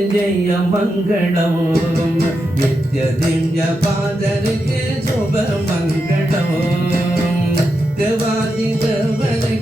जय मङ्गलम् नित्यदिव्यपादरके शुभमङ्गलम्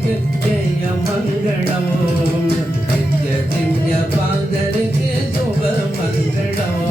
के जय मङ्गलम् शुभ शुभमङ्गलम्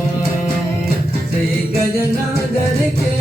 श्री गजनागर के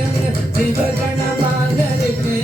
शिव गणमागर के।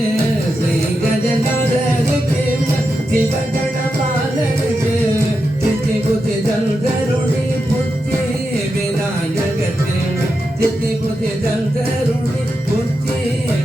श्री गजनागर के शिव गणमागर के जल गरुणी திதி புதி தந்தருளி புத்தி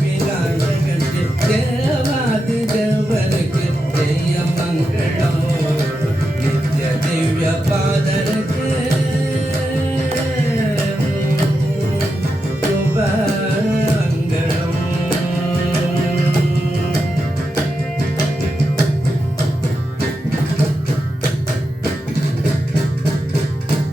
விநாயகன் தேவாதி தேவருக்கு ஜெய மங்களம்